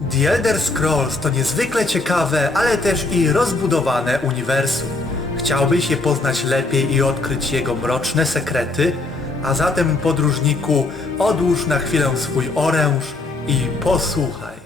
The Elder Scrolls to niezwykle ciekawe, ale też i rozbudowane uniwersum. Chciałbyś je poznać lepiej i odkryć jego mroczne sekrety? A zatem podróżniku, odłóż na chwilę swój oręż i posłuchaj.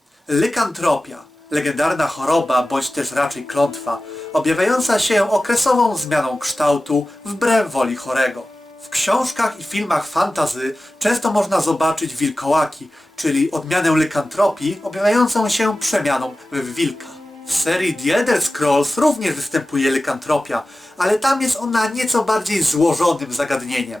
Lykantropia, legendarna choroba, bądź też raczej klątwa, objawiająca się okresową zmianą kształtu wbrew woli chorego. W książkach i filmach fantazy często można zobaczyć wilkołaki, czyli odmianę lykantropii objawiającą się przemianą w wilka. W serii The Elder Scrolls również występuje lykantropia, ale tam jest ona nieco bardziej złożonym zagadnieniem.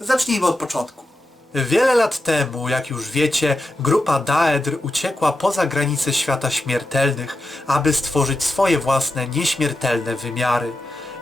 Zacznijmy od początku. Wiele lat temu, jak już wiecie, grupa Daedr uciekła poza granice świata śmiertelnych, aby stworzyć swoje własne nieśmiertelne wymiary.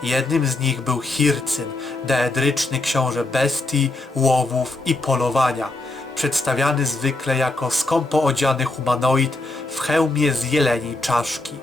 Jednym z nich był Hircyn, daedryczny książę bestii, łowów i polowania, przedstawiany zwykle jako skąpo odziany humanoid w hełmie z jeleniej czaszki.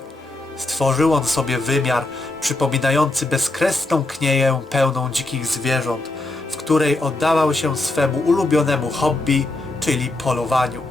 Stworzył on sobie wymiar przypominający bezkresną knieję pełną dzikich zwierząt, w której oddawał się swemu ulubionemu hobby, czyli polowaniu.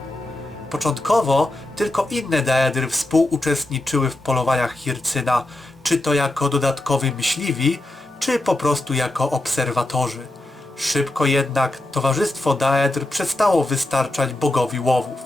Początkowo tylko inne daedry współuczestniczyły w polowaniach Hircyna, czy to jako dodatkowi myśliwi, czy po prostu jako obserwatorzy. Szybko jednak towarzystwo daedr przestało wystarczać bogowi łowów.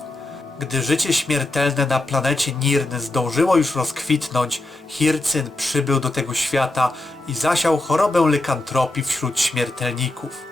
Gdy życie śmiertelne na planecie Nirn zdążyło już rozkwitnąć, Hircyn przybył do tego świata i zasiał chorobę lykantropii wśród śmiertelników.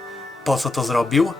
Po co to zrobił?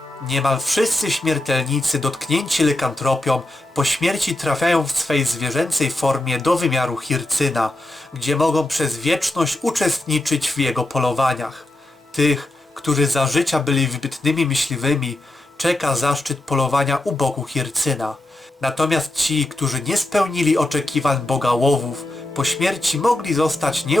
Niemal wszyscy śmiertelnicy dotknięci lykantropią po śmierci trafiają w swej zwierzęcej formie do wymiaru Hircyna, gdzie mogą przez wieczność uczestniczyć w jego polowaniach. Tych, którzy za życia byli wybitnymi myśliwymi, czeka zaszczyt polowania u boku Hircyna. Natomiast ci, którzy nie spełnili oczekiwań Boga łowów, po śmierci mogli zostać nie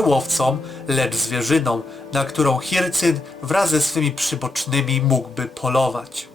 łowcą, lecz zwierzyną, na którą Hircyn wraz ze swymi przybocznymi mógłby polować.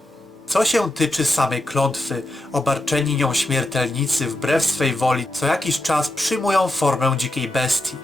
Co się tyczy samej klątwy, obarczeni nią śmiertelnicy wbrew swej woli co jakiś czas przyjmują formę dzikiej bestii.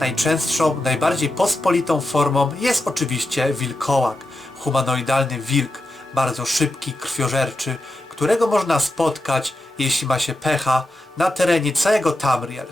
Najczęstszą, najbardziej pospolitą formą jest oczywiście wilkołak, humanoidalny wilk, bardzo szybki, krwiożerczy, którego można spotkać, jeśli ma się pecha, na terenie całego Tamriel.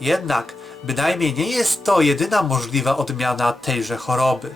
Jednak bynajmniej nie jest to jedyna możliwa odmiana tejże choroby.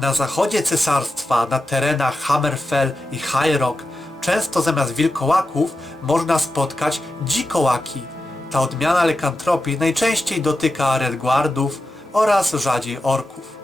Na zachodzie cesarstwa, na terenach Hammerfell i High Rock, często zamiast wilkołaków można spotkać dzikołaki. Ta odmiana lekantropii najczęściej dotyka redguardów oraz rzadziej orków.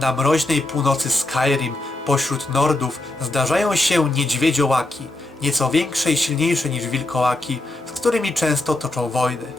Na mroźnej północy Skyrim pośród Nordów zdarzają się niedźwiedziołaki, nieco większe i silniejsze niż wilkołaki, z którymi często toczą wojny.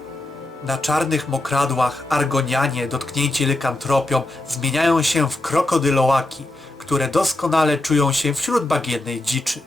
Na czarnych mokradłach Argonianie dotknięci lykantropią zmieniają się w krokodylołaki, które doskonale czują się wśród bagiennej dziczy.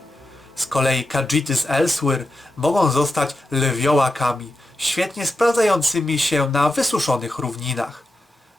Z kolei Khajiity z Elswyr mogą zostać lewiołakami, świetnie sprawdzającymi się na wysuszonych równinach.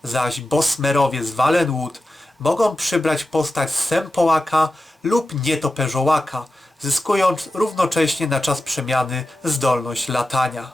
Zaś bosmerowie z Valenwood mogą przybrać postać sępołaka lub nietoperzołaka, zyskując równocześnie na czas przemiany zdolność latania.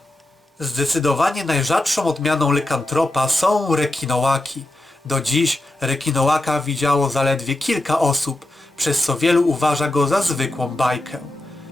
Zdecydowanie najrzadszą odmianą lykantropa są rekinołaki. Do dziś rekinołaka widziało zaledwie kilka osób, przez co wielu uważa go za zwykłą bajkę.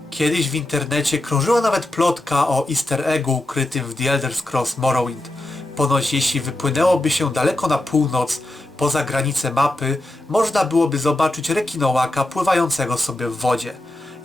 Kiedyś w internecie krążyła nawet plotka o easter eggu ukrytym w The Elder Scrolls Morrowind. Ponoć jeśli wypłynęłoby się daleko na północ, poza granice mapy, można byłoby zobaczyć rekinołaka pływającego sobie w wodzie.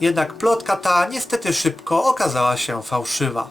Jednak plotka ta niestety szybko okazała się fałszywa.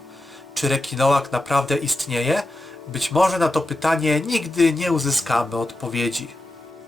Czy rekinołak naprawdę istnieje? Być może na to pytanie nigdy nie uzyskamy odpowiedzi.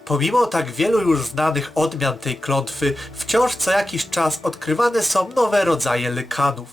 Pomimo tak wielu już znanych odmian tej klątwy, wciąż co jakiś czas odkrywane są nowe rodzaje lykanów.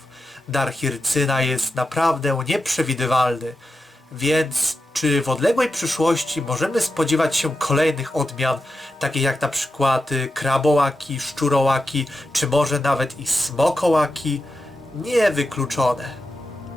Dar Hircyna jest naprawdę nieprzewidywalny, więc czy w odległej przyszłości możemy spodziewać się kolejnych odmian, takich jak na przykład y, krabołaki, szczurołaki, czy może nawet i smokołaki? Niewykluczone.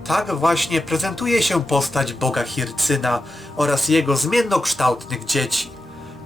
Tak właśnie prezentuje się postać Boga Hircyna oraz jego zmiennokształtnych dzieci.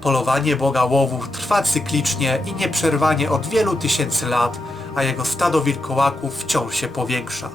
Polowanie Boga Łowów trwa cyklicznie i nieprzerwanie od wielu tysięcy lat, a jego stado wilkołaków wciąż się powiększa.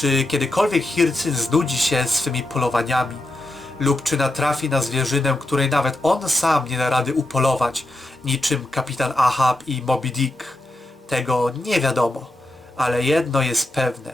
Czy kiedykolwiek Hircyn znudzi się swymi polowaniami? Lub czy natrafi na zwierzynę, której nawet on sam nie da rady upolować, niczym kapitan Ahab i Moby Dick? Tego nie wiadomo Ale jedno jest pewne.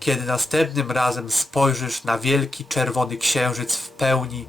Kiedy następnym razem spojrzysz na wielki czerwony księżyc w pełni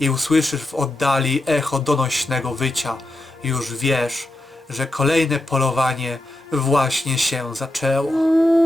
i usłyszysz w oddali echo donośnego wycia, już wiesz, że kolejne polowanie właśnie się zaczęło.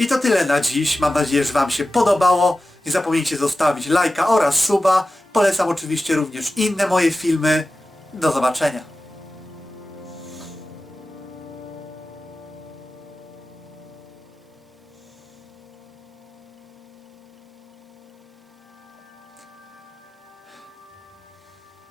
I to tyle na dziś. Mam nadzieję, że Wam się podobało. Nie zapomnijcie zostawić lajka oraz suba. Polecam oczywiście również inne moje filmy. Do zobaczenia.